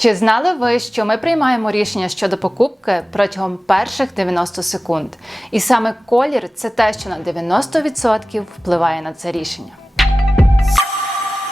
Чи знали ви, що ми приймаємо рішення щодо покупки протягом перших 90 секунд? І саме колір це те, що на 90% впливає на це рішення.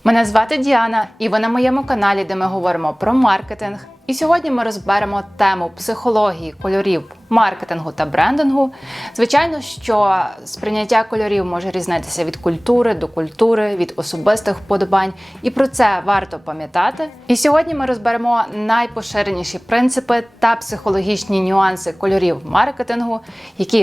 Мене звати Діана, і ви на моєму каналі, де ми говоримо про маркетинг. І сьогодні ми розберемо тему психології кольорів, маркетингу та брендингу. Звичайно, що сприйняття кольорів може різнитися від культури до культури, від особистих вподобань, і про це варто пам'ятати. І сьогодні ми розберемо найпоширеніші принципи та психологічні нюанси кольорів маркетингу, які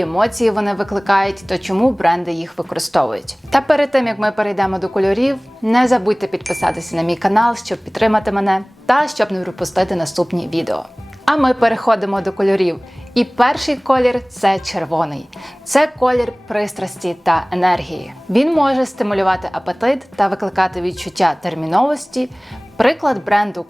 емоції вони викликають та чому бренди їх використовують. Та перед тим як ми перейдемо до кольорів, не забудьте підписатися на мій канал, щоб підтримати мене та щоб не пропустити наступні відео. А ми переходимо до кольорів. І перший колір це червоний. Це колір пристрасті та енергії. Він може стимулювати апетит та викликати відчуття терміновості. Приклад бренду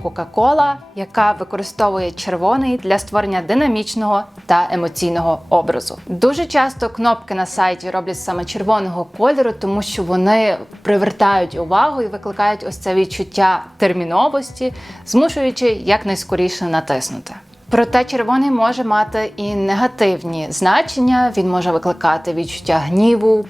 Coca-Cola, яка використовує червоний для створення динамічного та емоційного образу. Дуже часто кнопки на сайті роблять саме червоного кольору, тому що вони привертають увагу і викликають ось це відчуття терміновості, змушуючи якнайскоріше натиснути. Проте червоний може мати і негативні значення. Він може викликати відчуття гніву,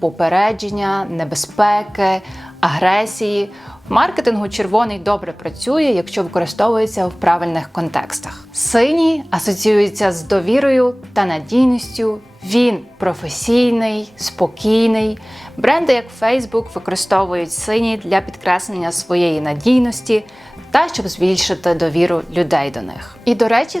попередження, небезпеки, агресії. Маркетингу червоний добре працює, якщо використовується в правильних контекстах. Синій асоціюється з довірою та надійністю. Він професійний, спокійний. Бренди, як Facebook, використовують синій для підкреслення своєї надійності та щоб збільшити довіру людей до них. І до речі,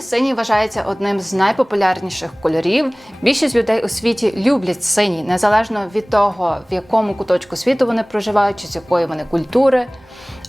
синій вважається одним з найпопулярніших кольорів. Більшість людей у світі люблять синій, незалежно від того, в якому куточку світу вони проживають, чи з якої вони культури.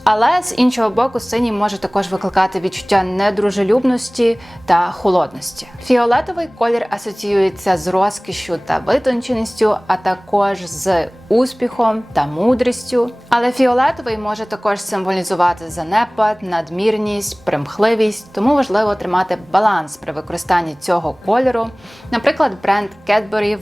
Але з іншого боку, синій може також викликати відчуття недружелюбності та холодності. Фіолетовий колір асоціюється з розкішю та витонченістю, а також з успіхом та мудрістю. Але фіолетовий може також символізувати занепад, надмірність, примхливість, тому важливо тримати баланс при використанні цього кольору. Наприклад, бренд Cadbury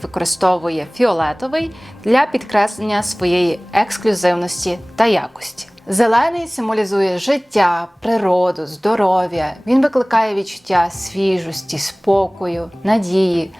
використовує фіолетовий для підкреслення своєї ексклюзивності та якості. Зелений символізує життя, природу, здоров'я. Він викликає відчуття свіжості, спокою, надії.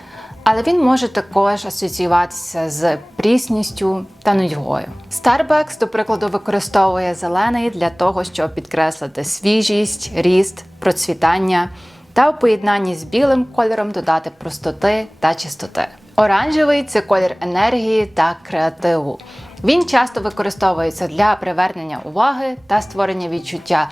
Але він може також асоціюватися з прісністю та нудьгою. Starbucks, до прикладу, використовує зелений для того, щоб підкреслити свіжість, ріст, процвітання та у поєднанні з білим кольором додати простоти та чистоти. Оранжевий це колір енергії та креативу. Він часто використовується для привернення уваги та створення відчуття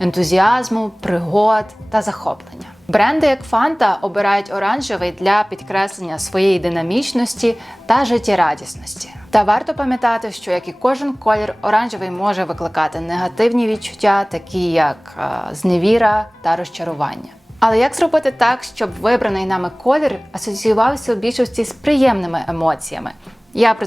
ентузіазму, пригод та захоплення. Бренди як Fanta обирають оранжевий для підкреслення своєї динамічності та життєрадісності. Та варто пам'ятати, що як і кожен колір, оранжевий може викликати негативні відчуття, такі як зневіра та розчарування. Але як зробити так, щоб вибраний нами колір асоціювався у більшості з приємними емоціями? Я про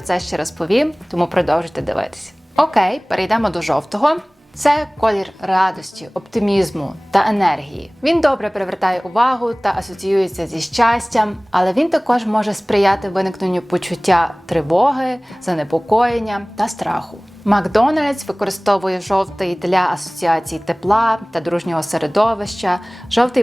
це ще розповім, тому продовжуйте дивитися. Окей, перейдемо до жовтого. Це колір радості, оптимізму та енергії. Він добре привертає увагу та асоціюється зі щастям, але він також може сприяти виникненню почуття тривоги, занепокоєння та страху. Макдональдс використовує жовтий для асоціацій тепла та дружнього середовища. Жовтий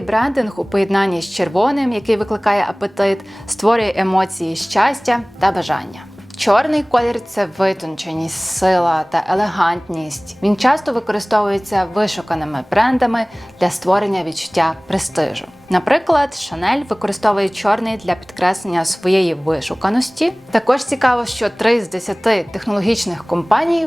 брендинг у поєднанні з червоним, який викликає апетит, створює емоції щастя та бажання. Чорний колір це витонченість, сила та елегантність. Він часто використовується вишуканими брендами для створення відчуття престижу. Наприклад, Шанель використовує чорний для підкреслення своєї вишуканості. Також цікаво, що 3 з 10 технологічних компаній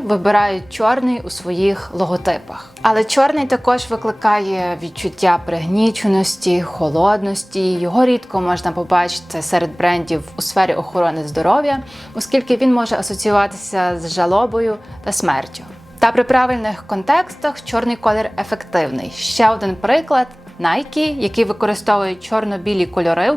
вибирають чорний у своїх логотипах. Але чорний також викликає відчуття пригніченості, холодності. Його рідко можна побачити серед брендів у сфері охорони здоров'я, оскільки він може асоціюватися з жалобою та смертю. Та при правильних контекстах чорний колір ефективний. Ще один приклад Nike, які використовують чорно-білі кольори в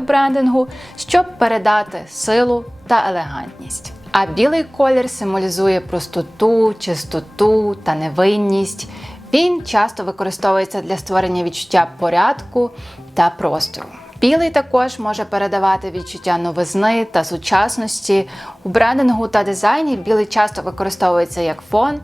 брендингу, щоб передати силу та елегантність. А білий колір символізує простоту, чистоту та невинність. Він часто використовується для створення відчуття порядку та простору. Білий також може передавати відчуття новизни та сучасності. У брендингу та дизайні білий часто використовується як фон,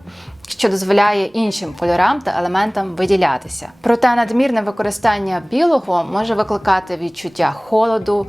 що дозволяє іншим кольорам та елементам виділятися. Проте надмірне використання білого може викликати відчуття холоду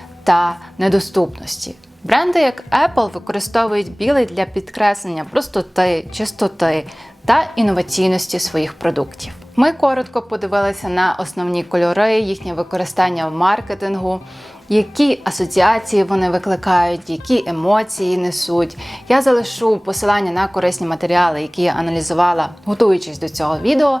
та недоступності. Бренди як Apple використовують білий для підкреслення простоти, чистоти та інноваційності своїх продуктів. Ми коротко подивилися на основні кольори, їхнє використання в маркетингу, які асоціації вони викликають, які емоції несуть. Я залишу посилання на корисні матеріали, які я аналізувала, готуючись до цього відео.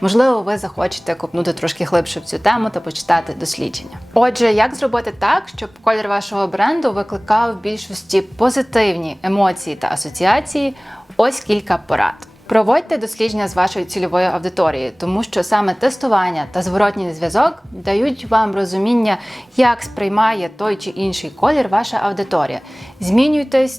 Можливо, ви захочете копнути трошки глибше в цю тему та почитати дослідження. Отже, як зробити так, щоб колір вашого бренду викликав в більшості позитивні емоції та асоціації? Ось кілька порад. Проводьте дослідження з вашою цільовою аудиторією, тому що саме тестування та зворотній зв'язок дають вам розуміння, як сприймає той чи інший колір ваша аудиторія. Змінюйтесь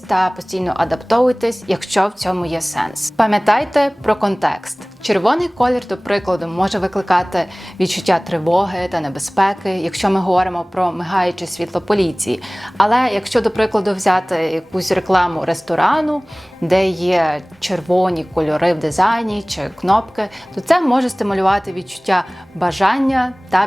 та постійно адаптовуйтесь, якщо в цьому є сенс. Пам'ятайте про контекст. Червоний колір, до прикладу, може викликати відчуття тривоги та небезпеки, якщо ми говоримо про мигаюче світло поліції. Але якщо, до прикладу, взяти якусь рекламу ресторану, де є червоні кольори в дизайні чи кнопки, то це може стимулювати відчуття бажання та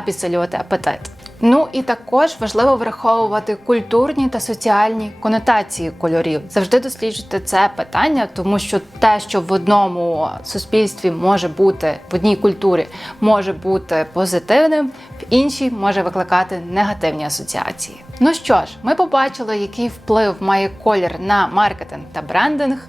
підсилювати апетит. Ну і також важливо враховувати культурні та соціальні конотації кольорів. Завжди досліджуйте це питання, тому що те, що в одному суспільстві може бути в одній культурі, може бути позитивним, в іншій може викликати негативні асоціації. Ну що ж, ми побачили, який вплив має колір на маркетинг та брендинг.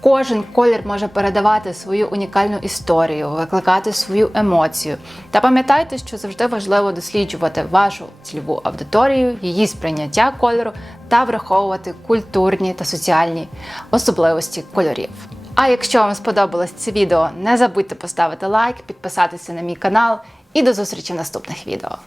Кожен колір може передавати свою унікальну історію, викликати свою емоцію. Та пам'ятайте, що завжди важливо досліджувати вашу цільову аудиторію, її сприйняття кольору та враховувати культурні та соціальні особливості кольорів. А якщо вам сподобалось це відео, не забудьте поставити лайк, підписатися на мій канал і до зустрічі в наступних відео.